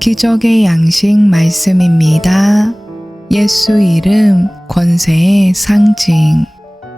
기적의 양식 말씀입니다. 예수 이름 권세의 상징.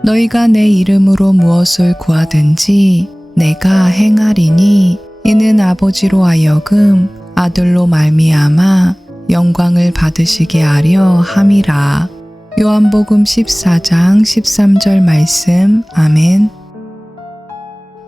너희가 내 이름으로 무엇을 구하든지 내가 행하리니 이는 아버지로 하여금 아들로 말미암아 영광을 받으시게 하려 함이라. 요한복음 14장 13절 말씀. 아멘.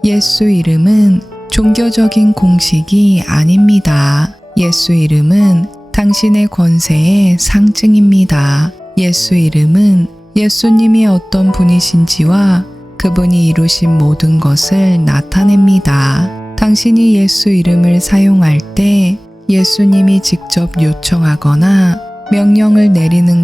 예수 이름은 종교적인 공식이 아닙니다. 예수 이름은 당신의 권세의 상징입니다. 예수 이름은 예수님이 어떤 분이신지와 그분이 이루신 모든 것을 나타냅니다. 당신이 예수 이름을 사용할 때 예수님이 직접 요청하거나 명령을 내리는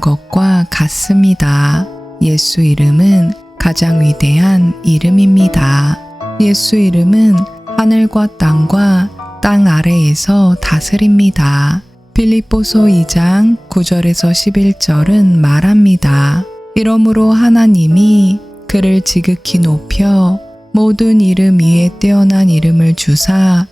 것과 같습니다. 예수 이름은 가장 위대한 이름입니다. 예수 이름은 하늘과 땅과 땅 아래에서 다스립니다. 빌립보서 2장 9절에서 11절은 말합니다. 이러므로 하나님이 그를 지극히 높여 모든 이름 위에 뛰어난 이름을 주사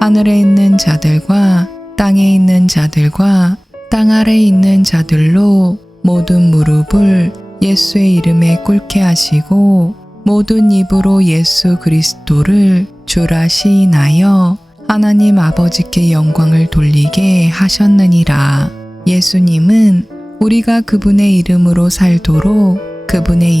하늘에 있는 자들과 땅에 있는 자들과 땅 아래 있는 자들로 모든 무릎을 예수의 이름에 꿇게 하시고 모든 입으로 예수 그리스도를 주라 시인하여 하나님 아버지께 영광을 돌리게 하셨느니라. 예수님은 우리가 그분의 이름으로 살도록 그분의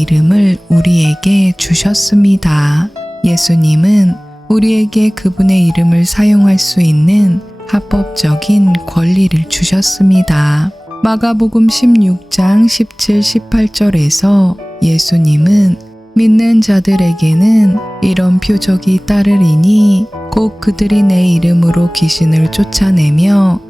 이름을 우리에게 주셨습니다. 예수님은 우리에게 그분의 이름을 사용할 수 있는 합법적인 권리를 주셨습니다. 마가복음 16장 17, 18절에서 예수님은 믿는 자들에게는 이런 표적이 따르리니 곧 그들이 내 이름으로 귀신을 쫓아내며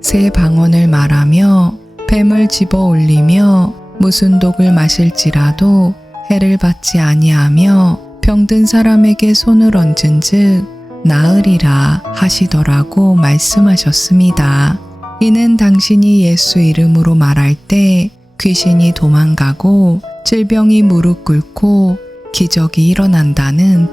새 방언을 말하며 뱀을 집어 올리며 무슨 독을 마실지라도 해를 받지 아니하며 병든 사람에게 손을 얹은 즉 나으리라 하시더라고 말씀하셨습니다. 이는 당신이 예수 이름으로 말할 때 귀신이 도망가고 질병이 무릎 꿇고 기적이 일어난다는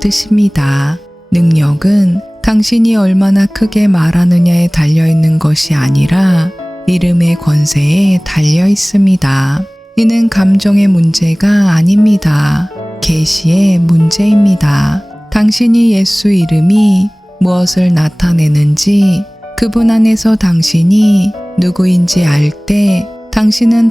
뜻입니다. 능력은 당신이 얼마나 크게 말하느냐에 달려 있는 것이 아니라 이름의 권세에 달려 있습니다. 이는 감정의 문제가 아닙니다. 계시의 문제입니다. 당신이 예수 이름이 무엇을 나타내는지 그분 안에서 당신이 누구인지 알 때 당신은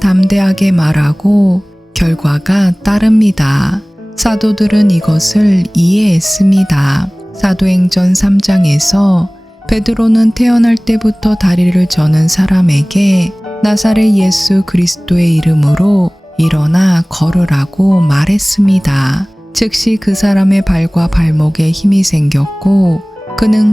담대하게 말하고 결과가 따릅니다. 사도들은 이것을 이해했습니다. 사도행전 3장에서 베드로는 태어날 때부터 다리를 저는 사람에게 나사렛 예수 그리스도의 이름으로 일어나 걸으라고 말했습니다. 즉시 그 사람의 발과 발목에 힘이 생겼고 그는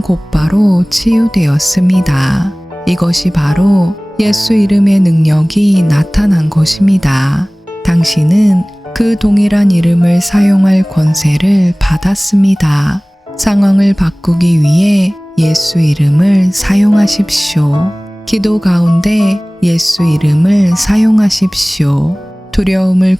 곧바로 치유되었습니다. 이것이 바로 예수 이름의 능력이 나타난 것입니다. 당신은 그 동일한 이름을 사용할 권세를 받았습니다. 상황을 바꾸기 위해 예수 이름을 사용하십시오. 기도 가운데 예수 이름을 사용하십시오. 두려움을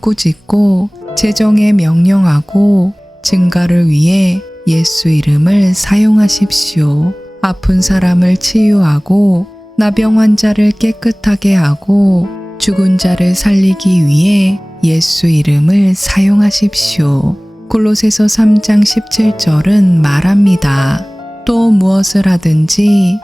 꾸짖고 재정에 명령하고 증가를 위해 예수 이름을 사용하십시오. 아픈 사람을 치유하고 나병 환자를 깨끗하게 하고 죽은 자를 살리기 위해 예수 이름을 사용하십시오. 골로새서 3장 17절은 말합니다. 또 무엇을 하든지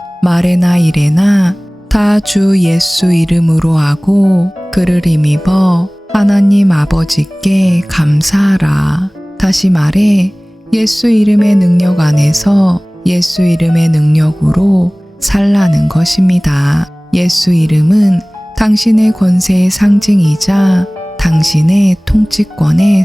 말에나 일에나 다 주 예수 이름으로 하고 그를 힘입어 하나님 아버지께 감사하라. 다시 말해 예수 이름의 능력 안에서 예수 이름의 능력으로 살라는 것입니다. 예수 이름은 당신의 권세의 상징이자 당신의 통치권의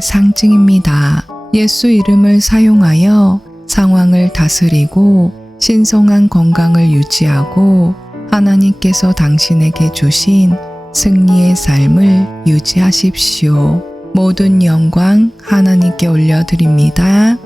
상징입니다. 예수 이름을 사용하여 상황을 다스리고 신성한 건강을 유지하고 하나님께서 당신에게 주신 승리의 삶을 유지하십시오. 모든 영광 하나님께 올려드립니다.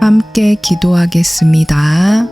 함께 기도하겠습니다.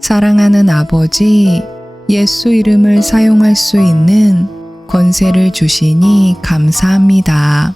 사랑하는 아버지, 예수 이름을 사용할 수 있는 권세를 주시니 감사합니다.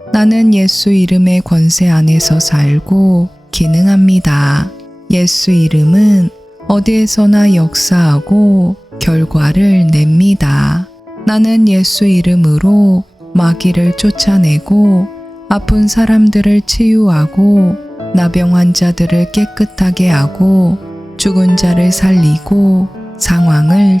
나는 예수 이름의 권세 안에서 살고 기능합니다. 예수 이름은 어디에서나 역사하고 결과를 냅니다. 나는 예수 이름으로 마귀를 쫓아내고 아픈 사람들을 치유하고 나병 환자들을 깨끗하게 하고 죽은 자를 살리고 상황을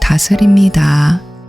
다스립니다.